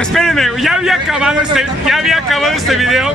Espérenme, güey, ya había acabado este, ya había acabado este video.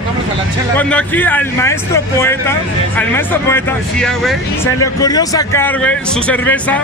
Cuando aquí al maestro poeta, al maestro poeta, se le ocurrió sacar, güey, su cerveza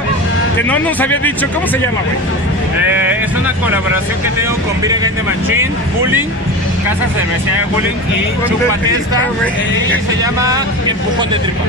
que no nos había dicho, ¿cómo se llama, güey? Eh, es una colaboración que tengo con Beer Against the Machine, Bullying, Casa Cervecería de Bullying y Chupatesta. Y se llama Empujón de Tripa.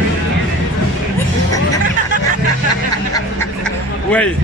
Güey,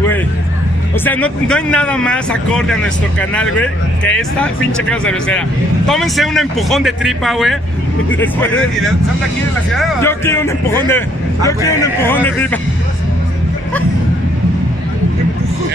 güey. O sea, no, no hay nada más acorde a nuestro canal, güey, que esta pinche casa cervecera. Tómense un empujón de tripa, güey. Después de- ¿Son de aquí de la ciudad? Yo quiero un empujón de. Ah, Yo quiero un empujón de tripa.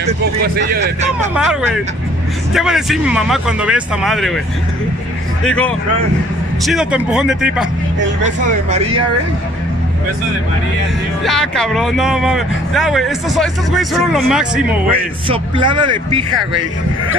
Empujoncillo de No tripa. mamar, güey. ¿Qué va a decir mi mamá cuando ve esta madre, güey? Digo, chido tu empujón de tripa. El beso de María, güey. Beso de María, tío. Ya, cabrón, no mames. Ya, güey, estos, estos güeyes fueron lo máximo, güey. Soplada de pija, güey.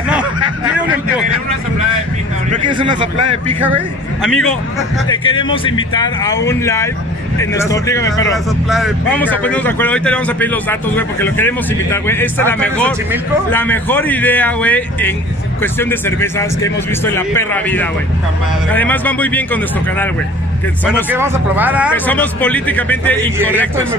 No, quiero un Te quería empujón. una soplada de pija ahorita. ¿No quieres una soplada de pija, güey? Amigo, te queremos invitar a un live en nuestro La Dígame la- Perro. la soplada de pija, Vamos a ponernos de acuerdo. Ahorita le vamos a pedir los datos, güey, porque lo queremos invitar, güey. Esta es Ah, la ¿están en mejor, la mejor idea, güey, en cuestión de cervezas que hemos visto en la perra vida, güey. Puta madre. Además va muy bien con nuestro canal, güey. Que Bueno, ¿qué vamos a probar? Ah, que somos políticamente incorrectos. me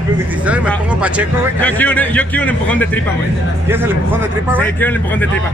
publicitó y me Ah. pongo pacheco, güey. Yo quiero, un, yo quiero un empujón de tripa, güey. ¿Y es el empujón de tripa, Sí, güey? quiero el empujón de tripa.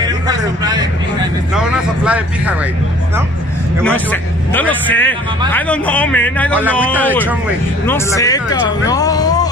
Este- No, una soplada de pija, güey. ¿No? No sé, no lo sé. I don't know, man. I don't know. No sé, cabrón. No.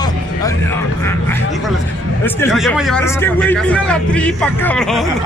Híjoles. Es que, Yo- yo es que, güey, mira la tripa, cabrón.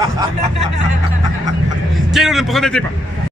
Quiero un empujón de tripa.